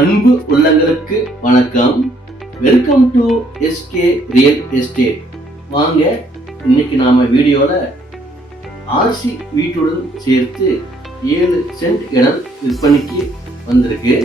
அன்பு உள்ளங்களுக்கு வணக்கம். Welcome to SK real estate வாங்க இன்னைக்கு நாம வீடியோல ஆர்சி வீட்டுடன் சேர்த்து ஏழு சென்ட் இடம் விற்பனைக்கு வந்திருக்கு.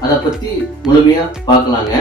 அதை பத்தி முழுமையா பார்க்கலாங்க.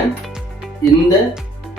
இந்த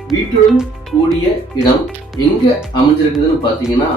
வீட்டுடன் கூடிய இடம் எங்க அமைஞ்சிருக்குதுன்னு பார்த்தீங்கன்னா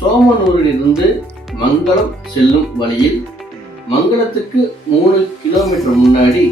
சோமனூரிலிருந்து மங்களம் செல்லும் வழியில் மங்களத்துக்கு மூணு கிலோமீட்டர் முன்னாடி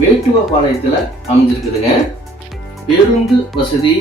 வேட்டுவபாளையத்தில் அமைஞ்சிருக்குதுங்க. பேருந்து வசதி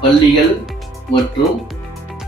பள்ளிகள் மற்றும்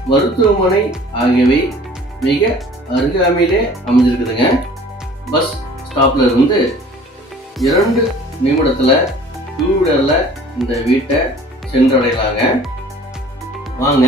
மருத்துவமனை ஆகியவை மிக அருகாமையிலே அமைஞ்சிருக்குதுங்க. பஸ் ஸ்டாப்ல இருந்து இரண்டு நிமிடத்தில் டூ வீலரில் இந்த வீட்டை சென்றடையலாங்க. வாங்க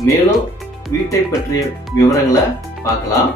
மேலும் வீட்டை பற்றிய விவரங்களை பார்க்கலாம்.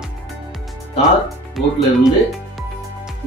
கார் ரோட்ல இருந்து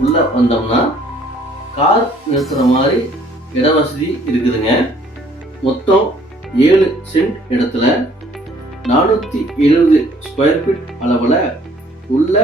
உள்ள வந்தோம்னா கார் நிறுத்துற மாதிரி இட வசதி இருக்குதுங்க. மொத்தம் ஏழு சென்ட் இடத்துல நானூற்றி எழுபது ஸ்கொயர் ஃபீட் அளவில் உள்ள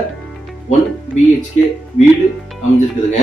ஒன் பிஹெச்கே வீடு அமைஞ்சிருக்குதுங்க.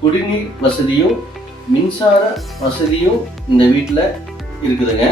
குடிநீர் வசதியும் மின்சார வசதியும் இந்த வீட்டில் இருக்குதுங்க.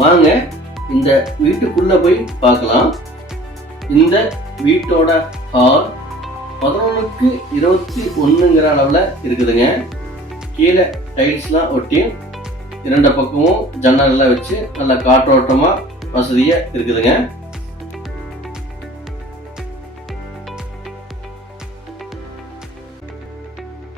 வாங்க இந்த வீட்டுக்குள்ள போய் பார்க்கலாம். இந்த வீட்டோட ஹால் பதினொன்றுக்கு இருபத்தி ஒன்றுங்கிற அளவில் இருக்குதுங்க. கீழே டைல்ஸ்லாம் ஒட்டி இரண்டு பக்கமும் ஜன்னல்லாம் வச்சு நல்லா காற்றோட்டமாக வசதியாக இருக்குதுங்க.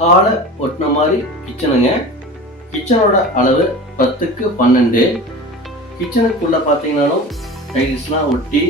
ஹாலை ஒட்டின மாதிரி கிச்சனுங்க. கிச்சனோட அளவு பத்துக்கு பன்னெண்டு. கிச்சனுக்குள்ள பார்த்தீங்கன்னாலும் டைல்ஸ்லாம் ஒட்டி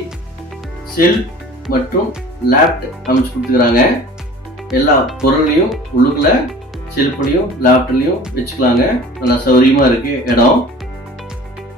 செல் மற்றும் லேப்ட் அமைச்சு கொடுத்துக்கிறாங்க. எல்லா பொருளையும் உள்ளுக்குள்ள செல்ஃப்லையும் லேப்ட்லையும் வச்சுக்கலாங்க. நல்லா சௌகரியமாக இருக்குது இடம்.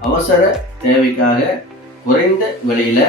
அவசர தேவைக்காக குறைந்த விலையில்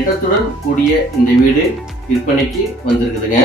இடத்துடன் கூடிய இந்த வீடு விற்பனைக்கு வந்திருக்குதுங்க.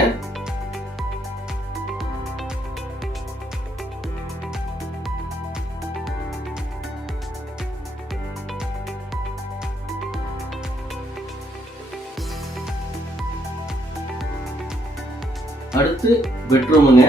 அடுத்து பெட்ரூமுங்க.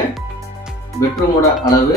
பெட்ரூமோட அளவு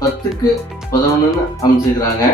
பத்துக்கு பதினொன்றுன்னு அமைச்சிருக்கிறாங்க.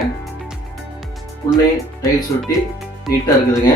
உள்ளே டைல்ஸ் ஒட்டி நீட்டாக இருக்குதுங்க.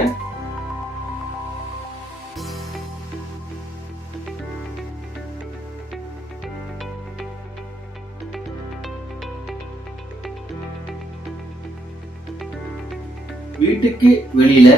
வீட்டுக்கு வெளியில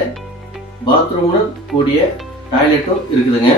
பாத்ரூமுடன் கூடிய டாய்லெட்டும் இருக்குதுங்க.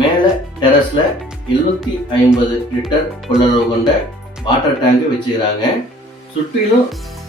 மேலே டெரஸில் எழுநூற்றி ஐம்பது லிட்டர் கொள்ளளவு கொண்ட வாட்டர் டேங்க் வச்சுக்கிறாங்க. சுற்றிலும்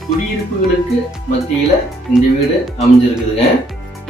குடியிருப்புகளுக்கு மத்தியில் இந்த வீடு அமைஞ்சிருக்குதுங்க.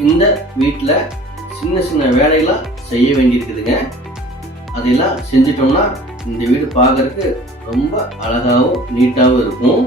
இந்த வீட்டில் சின்ன சின்ன வேலையெல்லாம் செய்ய வேண்டியிருக்குதுங்க. அதையெல்லாம் செஞ்சிட்டோம்னா இந்த வீடு பார்க்கறதுக்கு ரொம்ப அழகாகவும் நீட்டாகவும் இருக்கும்.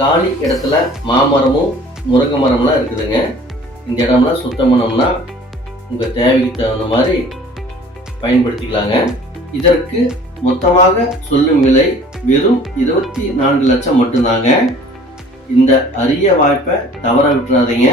காலி இடத்துல மாமரமும் முருங்கை மரம்லாம் இருக்குதுங்க. இந்த இடம்லாம் சுத்தம் பண்ணோம்னா உங்கள் தேவைக்கு தகுந்த மாதிரி பயன்படுத்திக்கலாங்க. இதற்கு மொத்தமாக சொல்லும் விலை வெறும் இருபத்தி நான்கு லட்சம் மட்டும்தாங்க. இந்த அரிய வாய்ப்பை தவற விட்டுறாதீங்க.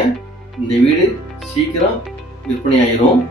இந்த வீடு சீக்கிரம் விற்பனையாயிரும்.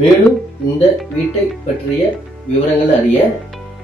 மேலும் இந்த வீட்டை பற்றிய விவரங்கள் அறிய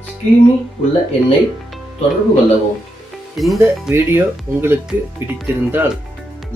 ஸ்கிரீனில் உள்ள எண்ணை தொடர்பு கொள்ளவும். இந்த வீடியோ உங்களுக்கு பிடித்திருந்தால்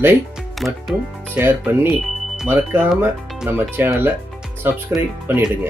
லைக் மற்றும் ஷேர் பண்ணி மறக்காமல் நம்ம சேனலை சப்ஸ்கிரைப் பண்ணிவிடுங்க